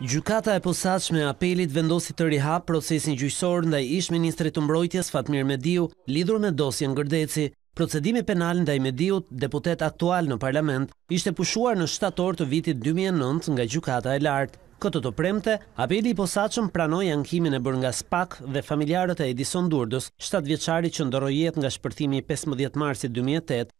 Gjykata e Posaçme e Apelit vendosi të rihapë procesin gjyqësor ndaj ish-ministrit të Mbrojtjes, Fatmir Mediu, lidhur me dosjen Gërdeci. Procedimi penal ndaj Mediut, deputet aktual në Parlament, ishte pushuar në shtator të vitit dy mijë e nëntë nga Gjykata e Lartë. Këtë të premte, Apeli i Posaçëm pranoi ankimin e bërë nga spak dhe familjarët e Erison Durdës, shtatë vjeçarit që ndërroi jetë nga shpërthimi i pesëmbëdhjetë marsit dy mijë e tetë.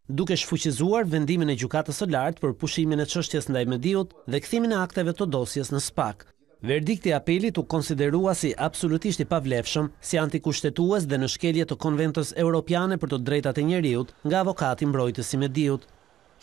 duke shfuqizuar vendimin e Gjykatës së Lartë për pushimin e çështjes ndaj Mediut dhe kthimin e akteve të dosjes në spak. Verdikti i Apelit u konsiderua si absolutisht i pavlefshëm, si antikushtetues dhe në shkelje të Konventës Europiane për të Drejtat e Njeriut nga avokati mbrojtës i Mediut.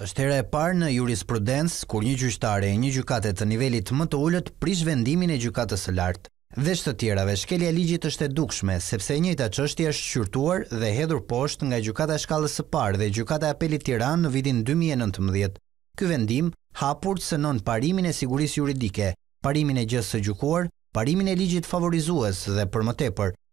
Është hera e parë në jurisprudencë kur një gjyqtare e një gjykate të nivelit më të ulët prish vendimin e Gjykatës së Lartë. Veç të tjerave, shkelja e ligjit është e dukshme, sepse e njëjta çështje është shqyrtuar dhe hedhur poshtë nga Gjykata e Shkallës së Parë dhe Gjykata e Apelit Tiranë në vitin dy mijë e nëntëmbëdhjetë. Ky vendim, hapur, cënon parimin e sigurisë juridike, parimin e gjësë së gjykuar, parimin e ligjit favorizues dhe, për më tepër,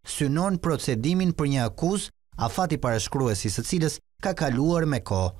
synon procedimin për një akuzë afati parashkrues i së cilës ka kaluar me kohë.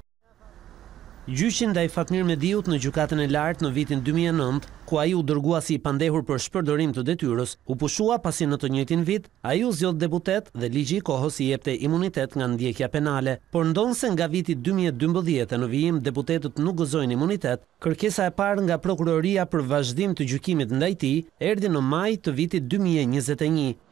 Gjyqi ndaj Fatmir Mediut në Gjykatën e Lartë në vitin dy mijë e nëntë, ku ai u dërgua si i pandehur për shpërdorim të detyrës, u pushua pasi në të njëjtin vit, ai u zgjodh deputet dhe ligji i kohës i jepte imunitet nga ndjekja penale. Por ndonëse nga viti dy mijë e dymbëdhjetë e në vijim deputetët nuk gëzojnë imunitet, kërkesa e parë nga prokuroria për vazhdim të gjykimit ndaj tij erdhi në maj të vitit dy mijë e njëzet e një.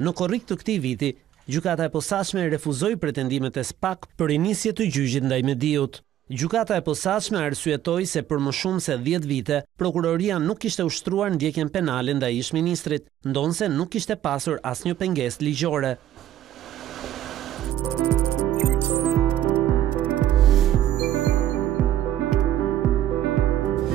Në korrik të këtij viti, Gjykata e Posaçme refuzoi pretendimet e spak për rinisje të gjyqit ndaj Mediut. Gjykata e Posaçme arsyetoi se për më shumë se dhjetë vite, Prokuroria nuk kishte ushtruar ndjekjen penale ndaj ish-ministrit, ndonëse nuk kishte pasur asnjë pengesë ligjore.